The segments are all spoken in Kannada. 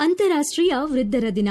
ಅಂತಾರಾಷ್ಟ್ರೀಯ ವೃದ್ಧರ ದಿನ.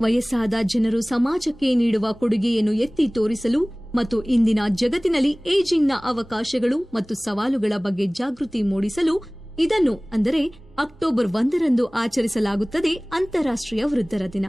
ವಯಸ್ಸಾದ ಜನರು ಸಮಾಜಕ್ಕೆ ನೀಡುವ ಕೊಡುಗೆಯನ್ನು ಎತ್ತಿ ತೋರಿಸಲು ಮತ್ತು ಇಂದಿನ ಜಗತ್ತಿನಲ್ಲಿ ಏಜಿಂಗ್ನ ಅವಕಾಶಗಳು ಮತ್ತು ಸವಾಲುಗಳ ಬಗ್ಗೆ ಜಾಗೃತಿ ಮೂಡಿಸಲು ಇದನ್ನು ಅಂದರೆ ಅಕ್ಟೋಬರ್ ಒಂದರಂದು ಆಚರಿಸಲಾಗುತ್ತದೆ ಅಂತಾರಾಷ್ಟ್ರೀಯ ವೃದ್ಧರ ದಿನ.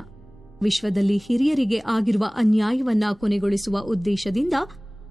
ವಿಶ್ವದಲ್ಲಿ ಹಿರಿಯರಿಗೆ ಆಗಿರುವ ಅನ್ಯಾಯವನ್ನ ಕೊನೆಗೊಳಿಸುವ ಉದ್ದೇಶದಿಂದ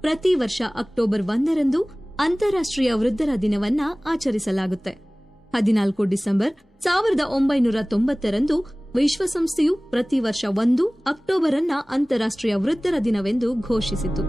ಪ್ರತಿ ವರ್ಷ ಅಕ್ಟೋಬರ್ ಒಂದರಂದು ಅಂತಾರಾಷ್ಟ್ರೀಯ ವೃದ್ಧರ ದಿನವನ್ನ ಆಚರಿಸಲಾಗುತ್ತೆ. ಹದಿನಾಲ್ಕು ಡಿಸೆಂಬರ್ ಸಾವಿರದ ಒಂಬೈನೂರ ತೊಂಬತ್ತರಂದು ವಿಶ್ವಸಂಸ್ಥೆಯು ಪ್ರತಿ ವರ್ಷ ಒಂದು ಅಕ್ಟೋಬರ್ ಅನ್ನ ಅಂತಾರಾಷ್ಟ್ರೀಯ ವೃದ್ಧರ ದಿನವೆಂದು ಘೋಷಿಸಿತು.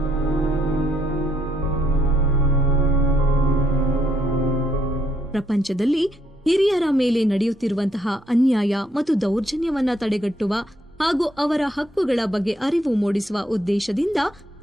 ಪ್ರಪಂಚದಲ್ಲಿ ಹಿರಿಯರ ಮೇಲೆ ನಡೆಯುತ್ತಿರುವಂತಹ ಅನ್ಯಾಯ ಮತ್ತು ದೌರ್ಜನ್ಯವನ್ನ ತಡೆಗಟ್ಟುವ ಹಾಗೂ ಅವರ ಹಕ್ಕುಗಳ ಬಗ್ಗೆ ಅರಿವು ಮೂಡಿಸುವ ಉದ್ದೇಶದಿಂದ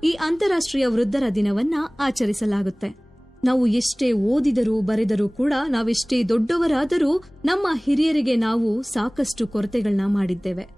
ಈ ಅಂತಾರಾಷ್ಟ್ರೀಯ ವೃದ್ಧರ ದಿನವನ್ನ ಆಚರಿಸಲಾಗುತ್ತೆ. ನಾವು ಎಷ್ಟೇ ಓದಿದರೂ ಬರೆದರೂ ಕೂಡ ನಾವೆಷ್ಟೇ ದೊಡ್ಡವರಾದರೂ ನಮ್ಮ ಹಿರಿಯರಿಗೆ ನಾವು ಸಾಕಷ್ಟು ಕೊರತೆಗಳನ್ನ ಮಾಡಿದ್ದೇವೆ.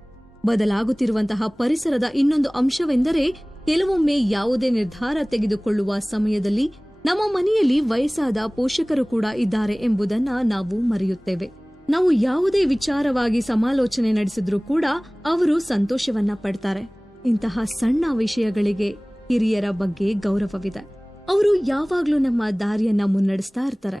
ಬದಲಾಗುತ್ತಿರುವಂತಹ ಪರಿಸರದ ಇನ್ನೊಂದು ಅಂಶವೆಂದರೆ ಕೆಲವೊಮ್ಮೆ ಯಾವುದೇ ನಿರ್ಧಾರ ತೆಗೆದುಕೊಳ್ಳುವ ಸಮಯದಲ್ಲಿ ನಮ್ಮ ಮನೆಯಲ್ಲಿ ವಯಸ್ಸಾದ ಪೋಷಕರು ಕೂಡ ಇದ್ದಾರೆ ಎಂಬುದನ್ನ ನಾವು ಮರೆಯುತ್ತೇವೆ. ನಾವು ಯಾವುದೇ ವಿಚಾರವಾಗಿ ಸಮಾಲೋಚನೆ ನಡೆಸಿದ್ರೂ ಕೂಡ ಅವರು ಸಂತೋಷವನ್ನ ಪಡ್ತಾರೆ. ಇಂತಹ ಸಣ್ಣ ವಿಷಯಗಳಿಗೆ ಹಿರಿಯರ ಬಗ್ಗೆ ಗೌರವವಿದೆ. ಅವರು ಯಾವಾಗ್ಲೂ ನಮ್ಮ ದಾರಿಯನ್ನ ಮುನ್ನಡೆಸ್ತಾ ಇರ್ತಾರೆ.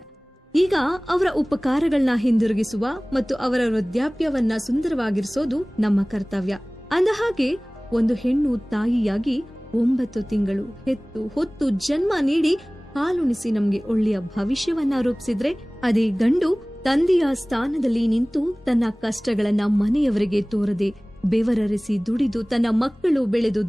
ಈಗ ಅವರ ಉಪಕಾರಗಳನ್ನ ಹಿಂದಿರುಗಿಸುವ ಮತ್ತು ಅವರ ವೃದ್ಧಾಪ್ಯವನ್ನ ಸುಂದರವಾಗಿರಿಸೋದು ನಮ್ಮ ಕರ್ತವ್ಯ. ಅಂದಹಾಗೆ ಒಂದು ಹೆಣ್ಣು ತಾಯಿಯಾಗಿ ಒಂಬತ್ತು ತಿಂಗಳು ಹೆತ್ತು ಹೊತ್ತು ಜನ್ಮ ನೀಡಿ ಹಾಲುಣಿಸಿ ನಮ್ಗೆ ಒಳ್ಳೆಯ ಭವಿಷ್ಯವನ್ನ ರೂಪಿಸಿದ್ರೆ ಅದೇ ಗಂಡು ತಂದೆಯ ಸ್ಥಾನದಲ್ಲಿ ನಿಂತು ತನ್ನ ಕಷ್ಟಗಳನ್ನ ಮನೆಯವರಿಗೆ ತೋರದೆ ಬೆವರರಿಸಿ ದುಡಿದು ತನ್ನ ಮಕ್ಕಳು ಬೆಳೆದು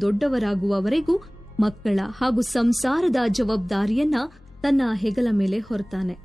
ದೊಡ್ಡವರಾಗುವವರೆಗೂ ಮಕ್ಕಳ ಹಾಗೂ ಸಂಸಾರದ ಜವಾಬ್ದಾರಿಯನ್ನ ತನ್ನ ಹೆಗಲ ಮೇಲೆ ಹೊರತಾನೆ.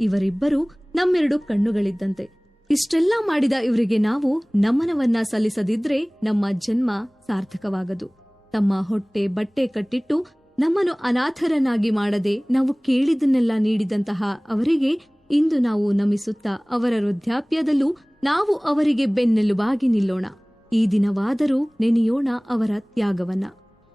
ಇವರಿಬ್ಬರು ನಮ್ಮೆರಡು ಕಣ್ಣುಗಳಿದ್ದಂತೆ. ಇಷ್ಟೆಲ್ಲ ಮಾಡಿದ ಇವರಿಗೆ ನಾವು ನಮನವನ್ನ ಸಲ್ಲಿಸದಿದ್ರೆ ನಮ್ಮ ಜನ್ಮ ಸಾರ್ಥಕವಾಗದು. ತಮ್ಮ ಹೊಟ್ಟೆ ಬಟ್ಟೆ ಕಟ್ಟಿಟ್ಟು ನಮ್ಮನ್ನು ಅನಾಥರನ್ನಾಗಿ ಮಾಡದೆ ನಾವು ಕೇಳಿದನ್ನೆಲ್ಲ ನೀಡಿದಂತಹ ಅವರಿಗೆ ಇಂದು ನಾವು ನಮಿಸುತ್ತಾ ಅವರ ವೃದ್ಧಾಪ್ಯದಲ್ಲೂ ನಾವು ಅವರಿಗೆ ಬೆನ್ನೆಲುಬಾಗಿ ನಿಲ್ಲೋಣ. ಈ ದಿನವಾದರೂ ನೆನೆಯೋಣ ಅವರ ತ್ಯಾಗವನ್ನ.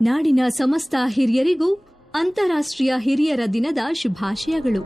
ನಾಡಿನ ಸಮಸ್ತ ಹಿರಿಯರಿಗೂ ಅಂತಾರಾಷ್ಟ್ರೀಯ ಹಿರಿಯರ ದಿನದ ಶುಭಾಶಯಗಳು.